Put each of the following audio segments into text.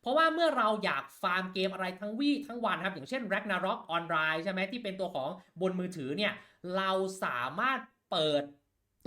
เพราะว่าเมื่อเราอยากฟาร์มเกมอะไรทั้งวี่ทั้งวันครับ อย่างเช่น Ragnarok Online ใช่ไหมที่เป็นตัวของบนมือถือเนี่ย เราสามารถเปิด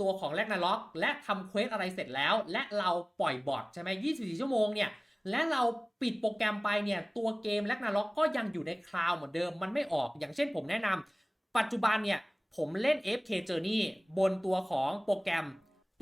ตัวของ Ragnarok และทำเควสอะไรเสร็จแล้ว และเราปล่อยบอทใช่ไหม24 ชั่วโมงเนี่ยและเราปิดโปรแกรมไปเนี่ย ตัวเกม Ragnarok ก็ยังอยู่ในคลาวด์เหมือนเดิมมันไม่ออกอย่างเช่นผมแนะนำปัจจุบันเนี่ย ผมเล่น FK Journey บนตัวของโปรแกรม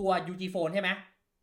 ตัว UG Phone ใช่ไหม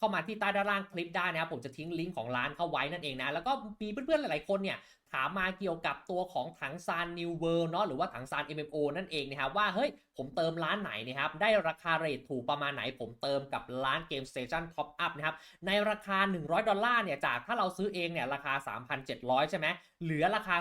เข้ามาที่ใต้ด้านล่างคลิปได้นะครับผมจะทิ้งลิงก์ของร้านเข้าไว้นั่นเองนะ แล้วก็มีเพื่อนๆหลายๆคนเนี่ยถามมาเกี่ยวกับตัวของถังซาน New World เนาะหรือว่าถังซาน MMO นั่นเองนะครับว่าเฮ้ยผมเติมร้านไหนนะครับได้ราคาเรทถูกประมาณไหน ผมเติมกับร้าน Game Station Top Up นะครับในราคา 100 ดอลลาร์เนี่ยจากถ้าเราซื้อเองเนี่ยราคา 3,700 ใช่ไหมเหลือราคา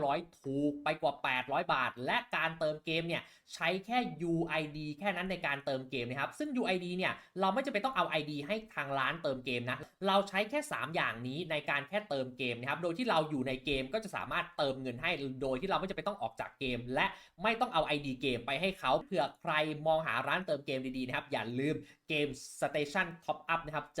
2,900 ถูกไปกว่า 800 บาท และการเติมเกมเนี่ยใช้แค่ UID แค่นั้นในการเติมเกมนะครับซึ่ง UID เนี่ยเราไม่จำเป็นต้องเอา ID ให้ทางร้านเติมเกมนะ เราใช้แค่ 3 อย่างนี้ในการแค่เติมเกมนะครับ โดยที่เราอยู่ในเกมก็จะสามารถเติมเงินให้ โดยที่เราไม่จำเป็นต้องออกจากเกม และไม่ต้องเอา ID เกมไปให้เขาเผื่อใครมองหาร้านเติมเกมดีๆนะครับ อย่าลืมเกม Station Top Up นะครับ เจ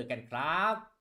อกันครับ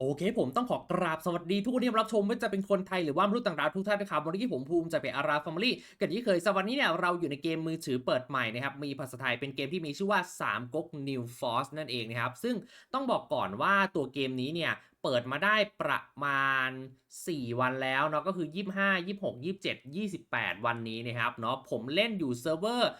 โอเคผมต้องขอกราบสวัสดีทุกคนที่รับชมไม่ว่าจะเป็นคนไทยหรือว่ามนุษย์ต่างดาวทุกท่านนะครับวันนี้ผมภูมิจะเป็นอาราฟอมลี่กันที่เคยสวันนี้เนี่ยเราอยู่ในเกมมือถือเปิดใหม่นะครับมีภาษาไทยเป็นเกมที่มีชื่อว่า3ก๊ก New Force นั่นเองนะครับซึ่งต้องบอกก่อนว่าตัวเกมนี้เนี่ยเปิดมาได้ประมาณ 4 วันแล้วเนาะก็คือ 25 26 27 28 วันนี้นะครับเนาะผมเล่นอยู่เซิร์ฟเวอร์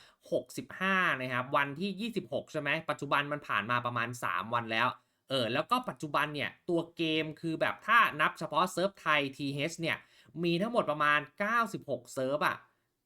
65 นะครับวันที่ 26 ใช่ไหมปัจจุบันมันผ่านมาประมาณ 3 วันแล้ว เออแล้วก็ปัจจุบันเนี่ย ตัวเกมคือแบบถ้านับเฉพาะเซิร์ฟไทย TH เนี่ย มีทั้งหมดประมาณ 96 เซิร์ฟอะ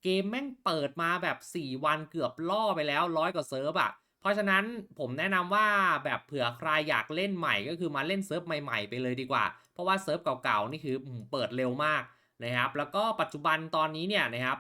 เกมแม่งเปิดมาแบบ 4 วันเกือบล่อไปแล้วร้อยกว่าเซิร์ฟอะเพราะฉะนั้นผมแนะนำว่าแบบเผื่อใครอยากเล่นใหม่ก็คือมาเล่นเซิร์ฟใหม่ๆไปเลยดีกว่า เพราะว่าเซิร์ฟเก่าๆนี่คือเปิดเร็วมากนะครับ แล้วก็ปัจจุบันตอนนี้เนี่ยนะครับ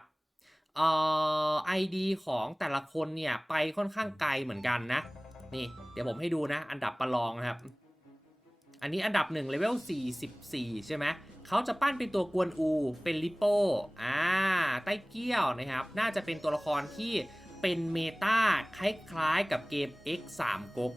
เอ่อไอดีของแต่ละคนเนี่ยไปค่อนข้างไกลเหมือนกันนะ นี่ เดี๋ยวผมให้ดูนะ อันดับประลองนะครับ อันนี้อันดับ1เลเวล44 ใช่ไหมเขาจะปั้นเป็นตัวกวนอู เป็นลิโป้อ่าใต้เกี้ยวนะครับ น่าจะเป็นตัวละครที่เป็นเมตาคล้ายๆกับเกม X3 ก๊ก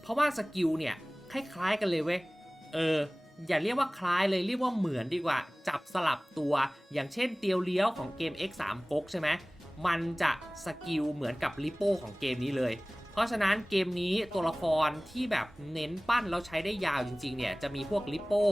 เพราะว่าสกิลเนี่ย คล้ายๆกันเลยเว้ย เออ อย่าเรียกว่าคล้ายเลยเรียกว่าเหมือนดีกว่า จับสลับตัว อย่างเช่นเตียวเลี้ยวของเกม X3 ก๊กใช่ไหมมันจะสกิลเหมือนกับลิโป้ของเกมนี้เลย เพราะฉะนั้นเกมนี้ตัวละครที่แบบเน้นปั้นแล้วใช้ได้ยาวจริงๆเนี่ยจะมีพวกลิโป้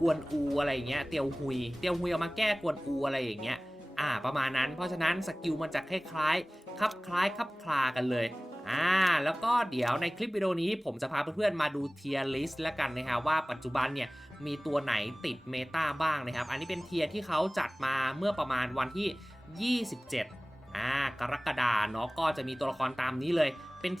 กวนอูอะไรเงี้ยเตียวฮุยเตียวฮุยเอามาแก้กวนอูอะไรอย่างเงี้ยอ่าประมาณนั้น เพราะฉะนั้นสกิลมันจะคล้ายๆคับคล้ายคับคลากันเลยอ่าแล้วก็เดี๋ยวในคลิปวิดีโอนี้ผมจะพาเพื่อนๆมาดูเทียร์ลิสต์แล้วกันนะฮะว่าปัจจุบันเนี่ยมีตัวไหนติดเมตาบ้างนะครับ อันนี้เป็นเทียร์ที่เขาจัดมาเมื่อประมาณวันที่ 27 อ่ากรกฎาเนาะก็จะมีตัวละครตามนี้เลย เป็นเ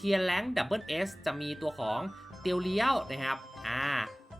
ทียร์แรงดับเบิลเอสจะมีตัวของเตียวเลี้ยวนะครับอ่า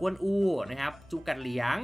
กวนอูนะครับจูกัดเหลียง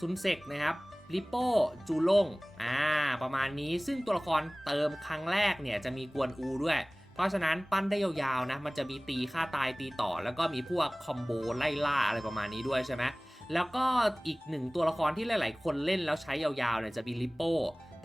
ซุนเซกนะครับลิโป้จูลงอ่าประมาณนี้ซึ่งตัวละครเติมครั้งแรกเนี่ยจะมีกวนอูด้วย เพราะฉะนั้นปั้นได้ยาวๆนะมันจะมีตีค่าตายตีต่อ แล้วก็มีพวกคอมโบไล่ล่าอะไรประมาณนี้ด้วยใช่ไหมแล้วก็อีกหนึ่งตัวละครที่หลายๆ คนเล่นแล้วใช้ยาวๆเนี่ยจะมีลิโป้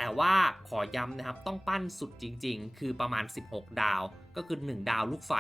แต่ว่าขอย้ำนะครับต้องปั้นสุดจริง ๆ คือประมาณ 16 ดาว ก็คือ 1 ดาวลูกไฟ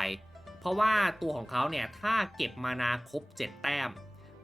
เพราะว่าตัวของเขาเนี่ยถ้าเก็บมานาครบ 7 แต้ม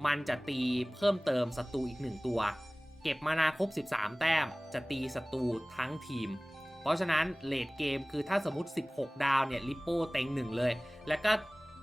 มันจะตีเพิ่มเติมศัตรูอีก 1 ตัว เก็บมานาครบ 13 แต้ม จะตีศัตรูทั้งทีม เพราะฉะนั้นเลดเกมคือถ้าสมมติ 16 ดาวเนี่ยลิปโป้เต็งหนึ่งเลย แล้วก็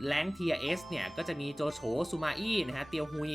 แรงเทียเอสเนี่ยก็จะมีโจโฉซูมาอี้นะฮะเตียวฮุย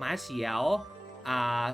ม้าเฉียวอ่า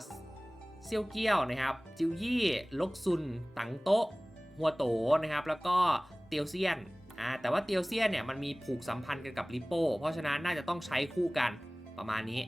เซียวเกี้ยวนะครับจิวยี่ลกซุน ตังโต๊ะหัวโตนะครับแล้วก็เตียวเซียนอ่าแต่ว่าเตียวเซียนเนี่ยมันมีผูกสัมพันธ์กันกับลิโป้เพราะฉะนั้นน่าจะต้องใช้คู่กันประมาณนี้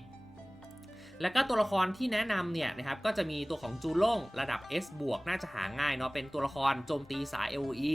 แล้วก็ตัวละครที่แนะนำเนี่ยนะครับก็จะมีตัวของจูล่งระดับ S บวกน่าจะหาง่ายเนาะเป็นตัวละครโจมตีสาย AOE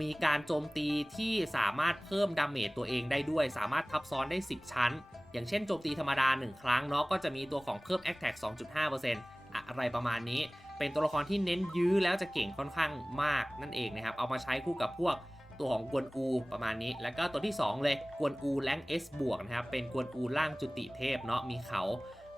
มีการโจมตีที่สามารถเพิ่มดาเมจตัวเองได้ด้วย สามารถทับซ้อนได้ 10 ชั้น อย่างเช่นโจมตีธรรมดา 1 ครั้งเนาะก็จะมีตัวของเพิ่ม Attack 2.5% อะไรประมาณนี้ เป็นตัวละครที่เน้นยื้อแล้วจะเก่งค่อนข้างมากนั่นเองนะครับ เอามาใช้คู่กับพวกตัวของกวนอูประมาณนี้ แล้วก็ตัวที่ 2 เลยกวนอูแรง S บวกนะครับ เป็นกวนอูล่างจุติเทพเนาะมีเขา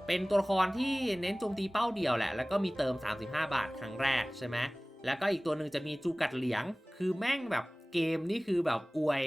เป็นตัวละครที่เน้นโจมตีเป้าเดียวแหละ แล้วก็มีเติม 35 บาทครั้งแรกใช่ไหมแล้วก็อีกตัวหนึ่งจะมีจูกัดเหลียง คือแม่งแบบเกมนี่คือแบบอวย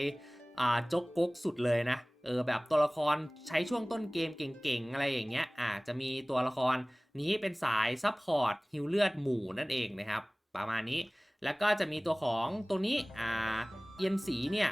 อ่าจกกกสุดเลยนะเออแบบตัวละครใช้ช่วงต้นเกมเก่งๆอะไรอย่างเงี้ยอ่าจะมีตัวละคร นี้เป็นสายซัพพอร์ตฮิวเลือดหมู่นั่นเองนะครับ ประมาณนี้ แล้วก็จะมีตัวของตัวนี้ อ่า เอียนสีเนี่ย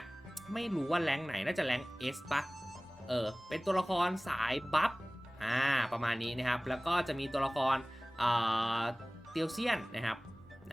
ไม่รู้ว่าแรงไหน น่าจะแรงเอสปะเออ เป็นตัวละครสายบัฟ อ่า ประมาณนี้นะครับ แล้วก็จะมีตัวละคร อ่า เตียวเซียนนะครับ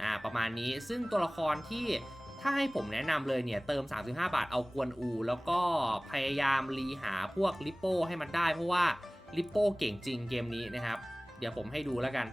อ่า ประมาณนี้ ซึ่งตัวละครที่ถ้าให้ผมแนะนำเลยเนี่ย เติม 35 บาท เอากวนอู แล้วก็พยายามรีหาพวกลิปโป้ให้มันได้ เพราะว่าลิปโป้เก่งจริงเกมนี้นะครับ เดี๋ยวผมให้ดูแล้วกัน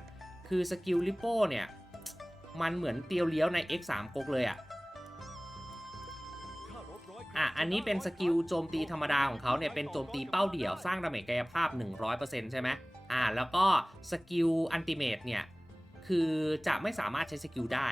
คือสกิลลิโป้เนี่ย มันเหมือนเตียวเลี้ยวใน X3 ก๊กเลยอะอะ อันนี้เป็นสกิลโจมตีธรรมดาของเขาเนี่ย เป็นโจมตีเป้าเดี่ยวสร้างดาเมจกายภาพ 100%ใช่ไหมอ่า แล้วก็สกิลอันติเมตเนี่ย คือจะไม่สามารถใช้สกิลได้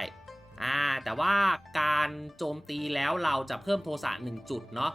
อ่าแต่ว่าการโจมตีแล้วเราจะเพิ่มโทสะ1จุดเนาะ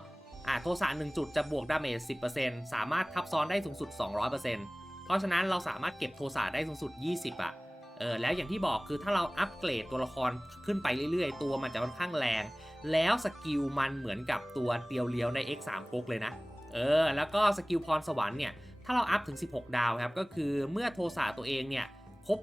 อ่าโทสะ1จุดจะบวกดาเมจ10%สามารถทับซ้อนได้สูงสุด 200% เพราะฉะนั้นเราสามารถเก็บโทสะได้สูงสุด 20อะเออแล้วอย่างที่บอกคือถ้าเราอัปเกรดตัวละครขึ้นไปเรื่อยๆ ตัวมันจะค่อนข้างแรง แล้วสกิลมันเหมือนกับตัวเตียวเลี้ยวใน X3 ก๊กเลยนะ เออ แล้วก็สกิลพรสวรรค์เนี่ย ถ้าเราอัพถึง 16 ดาวครับ ก็คือเมื่อโทสะตัวเองเนี่ย ครบ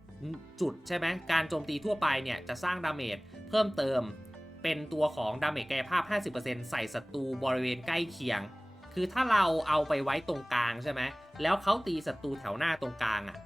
7 จุดใช่ไหมการโจมตีทั่วไปเนี่ย จะสร้างดาเมจเพิ่มเติมเป็นตัวของดาเมจกายภาพ 50%ใส่ศัตรูบริเวณใกล้เคียง คือถ้าเราเอาไปไว้ตรงกลางใช่ไหมแล้วเขาตีศัตรูแถวหน้าตรงกลางอะ่ะ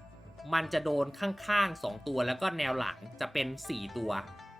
มันจะโดนข้างๆ 2 ตัวแล้วก็แนวหลังจะเป็น 4 ตัว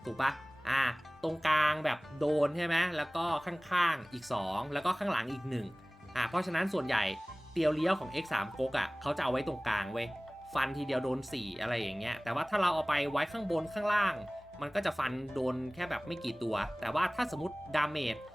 ถูกปะอ่า ตรงกลางแบบโดนใช่ไหมแล้วก็ข้างๆ อีก 2 แล้วก็ข้างหลังอีก 1 อ่า เพราะฉะนั้นส่วนใหญ่เตียวเลี้ยวของ X3 ก๊กอะเขาจะเอาไว้ตรงกลางเว้ย ฟันทีเดียวโดน 4 อะไรอย่างเงี้ย แต่ว่าถ้าเราเอาไปไว้ข้างบนข้างล่าง มันก็จะฟันโดนแค่แบบไม่กี่ตัว แต่ว่าถ้าสมมติดาเมจอ่า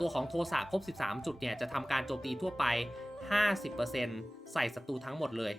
ตัวของโทสะครบ 13 จุดเนี่ยจะทำการโจมตีทั่วไป 50%ใส่ศัตรูทั้งหมดเลย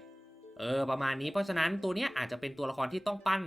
เออประมาณนี้เพราะฉะนั้นตัวเนี้ยอาจจะเป็นตัวละครที่ต้องปั้น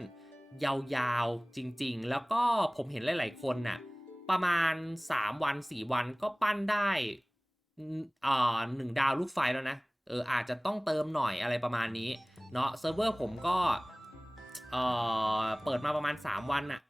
ยาวๆจริงๆ แล้วก็ผมเห็นหลายๆคนน่ะประมาณ 3 วัน 4 วันก็ปั้นได้อืมอ่าหนึ่งดาวลูกไฟแล้วนะเอออาจจะต้องเติมหน่อยอะไรประมาณนี้เนาะเซิร์ฟเวอร์ผมก็เออเปิดมาประมาณ 3 วันน่ะ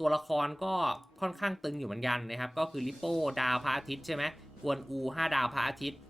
ตัวละครก็ค่อนข้างตึงอยู่เหมือนกันนะครับ ก็คือลิโป้ดาวพระอาทิตย์ใช่ไหมกวนอู5ดาวพระอาทิตย์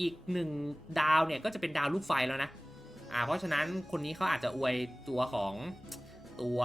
อีก 1 ดาวเนี่ยก็จะเป็นดาวลูกไฟแล้วนะอ่าเพราะฉะนั้นคนนี้เขาอาจจะอวยตัวของตัว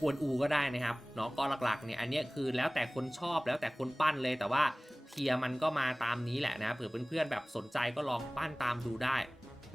กวนอูก็ได้นะครับเนาะก็หลักๆเนี่ยอันนี้คือแล้วแต่คนชอบแล้วแต่คนปั้นเลยแต่ว่าเทียร์มันก็มาตามนี้แหละนะเผื่อเพื่อนๆแบบสนใจก็ลองปั้นตามดูได้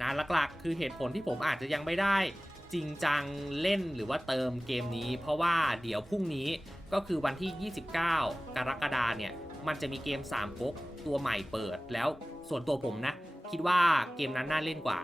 นะหลักๆ คือเหตุผลที่ผมอาจจะยังไม่ได้ จริงจังเล่นหรือว่าเติมเกมนี้ เพราะว่าเดี๋ยวพรุ่งนี้ก็คือวันที่ 29 กรกฎาเนี่ยมันจะมีเกม3ก๊กตัวใหม่เปิดแล้วส่วนตัวผมนะ คิดว่าเกมนั้นน่าเล่นกว่า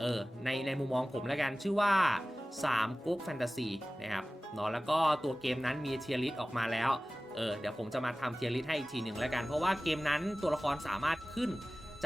เออในในมุมมองผมแล้วกันชื่อว่า3ก๊กแฟนตาซีนะครับเนาะแล้วก็ตัวเกมนั้นมีเทียริสออกมาแล้วเออเดี๋ยวผมจะมาทำเทียริสให้อีกทีหนึ่งแล้วกัน เพราะว่าเกมนั้นตัวละครสามารถขึ้น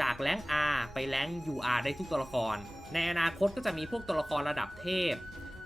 จากแรง R ไปแรง UR ได้ทุกตัวละคร ในอนาคตก็จะมีพวกตัวละครระดับเทพ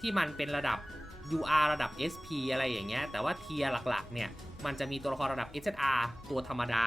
ที่มันเป็นระดับ UR ระดับ SP อะไรอย่างเงี้ย แต่ว่าเทียร์หลักๆ เนี่ย มันจะมีตัวละครระดับ SR ตัวธรรมดา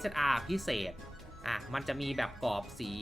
SR พิเศษ อะ มันจะมีแบบกรอบสี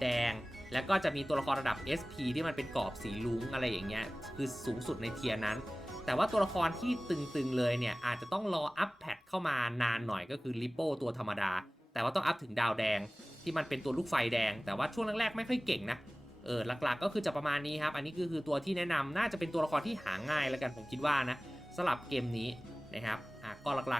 แดง แล้วก็จะมีตัวละครระดับ SP ที่มันเป็นกรอบสีลุ้งอะไรอย่างเงี้ย คือสูงสุดในเทียร์นั้น แต่ว่าตัวละครที่ตึงๆ เลยเนี่ย อาจจะต้องรออัปแพดเข้ามานานหน่อยก็คือลิโป้ตัวธรรมดา แต่ว่าต้องอัพถึงดาวแดง ที่มันเป็นตัวลูกไฟแดง แต่ว่าช่วงแรกๆไม่ค่อยเก่งนะเออหลักๆก็คือจะประมาณนี้ครับ อันนี้ก็คือตัวที่แนะนำน่าจะเป็นตัวละครที่หาง่ายแล้วกันผมคิดว่านะสลับเกมนี้นะครับอะก็หลั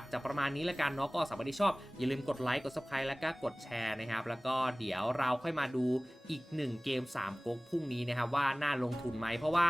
กๆจะประมาณนี้แล้วกันเนาะก็สำหรับที่ชอบ อย่าลืมกดไลค์กด subscribe แล้วก็กดแชร์นะครับ แล้วก็เดี๋ยวเราค่อยมาดูอีกหนึ่งเกม3ก๊กพรุ่งนี้นะครับว่าน่าลงทุนไหมเพราะว่า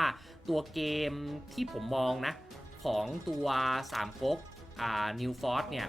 ตัวเกมที่ผมมองนะของตัว3ก๊กอ่า New Force เนี่ย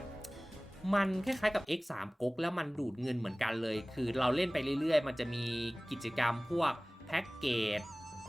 มันคล้ายๆกับ X3 ก๊กแล้วมันดูดเงินเหมือนกันเลย คือเราเล่นไปเรื่อยๆ มันจะมีกิจกรรมพวกแพ็กเกจ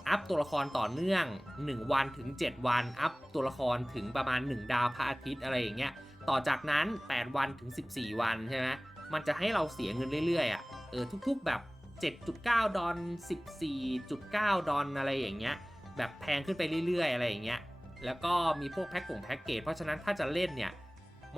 อัพตัวละครต่อเนื่อง 1 วันถึง 7 วัน อัพตัวละครถึงประมาณ 1 ดาวพระอาทิตย์อะไรอย่างเงี้ย ต่อจากนั้น 8 วันถึง 14 วันใช่ไหมมันจะให้เราเสียเงินเรื่อยๆอะ เออทุกๆแบบ 7.9 ดอล14.9 ดอลอะไรอย่างเงี้ย แบบแพงขึ้นไปเรื่อยๆ อะไรอย่างเงี้ย แล้วก็มีพวกแพ็กกล่องแพ็กเกจ เพราะฉะนั้นถ้าจะเล่นเนี่ย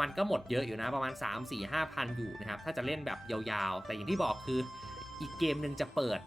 มันก็หมดเยอะอยู่นะประมาณ 3 4 5พันอยู่นะครับ ถ้าจะเล่นแบบยาวๆ แต่อย่างที่บอกคืออีกเกมหนึ่งจะเปิด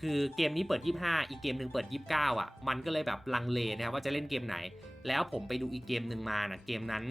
คือเกมนี้เปิด 25 อีกเกมหนึ่งเปิด 29 อะ มันก็เลยแบบลังเลนะครับว่าจะเล่นเกมไหน แล้วผมไปดูอีกเกมหนึ่งมานะเกมนั้น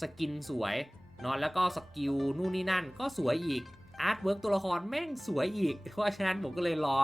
สกินสวยเนาะแล้วก็สกิลนู่นนี่นั่นก็สวยอีกอาร์ตเวิร์กตัวละครแม่งสวยอีก เพราะฉะนั้นผมก็เลยรอ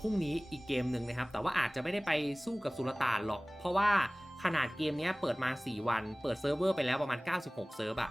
พรุ่งนี้อีกเกมหนึ่งนะครับ แต่ว่าอาจจะไม่ได้ไปสู้กับสุลต่านหรอก เพราะว่า ขนาดเกมนี้เปิดมา 4 วัน เปิดเซิร์ฟเวอร์ไปแล้วประมาณ 96 เซิร์ฟอะ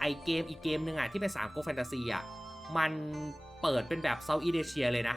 ไอเกมอีกเกมหนึ่งอะที่เป็น3 Go Fantasy อะมันเปิดเป็นแบบเซาท์อีเดเชียเลยนะ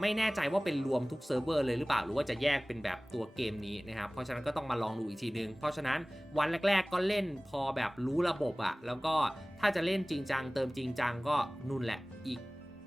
ไม่แน่ใจว่าเป็นรวมทุกเซิร์ฟเวอร์เลยหรือเปล่า หรือว่าจะแยกเป็นแบบตัวเกมนี้นะครับ เพราะฉะนั้นก็ต้องมาลองดูอีกทีนึง เพราะฉะนั้นวันแรก ๆ ก็เล่นพอแบบรู้ระบบอะแล้วก็ถ้าจะเล่นจริงจังเติมจริงจังก็นุ่นแหละอีก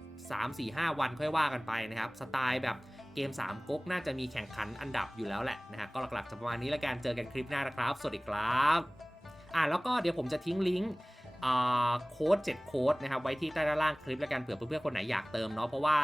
3 4 5 วันค่อยว่ากันไปนะครับ สไตล์แบบ เกม 3ก๊กน่าจะมีแข่งขันอันดับอยู่แล้วแหละนะฮะก็หลักๆจะประมาณนี้แล้วกันเจอกันคลิปหน้านะครับ สวัสดีครับอ่าแล้วก็เดี๋ยวผมจะทิ้งลิงก์อ่าโค้ด7โค้ดนะครับไว้ที่ใต้ด้านล่างคลิปแล้วกันเผื่อเพื่อนๆคนไหนอยากเติมเนาะเพราะว่า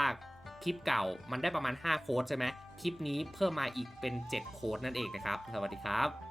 คลิปเก่ามันได้ประมาณ 5 โค้ดใช่ไหมคลิปนี้เพิ่มมาอีกเป็น 7 โค้ดนั่นเองนะครับ สวัสดีครับ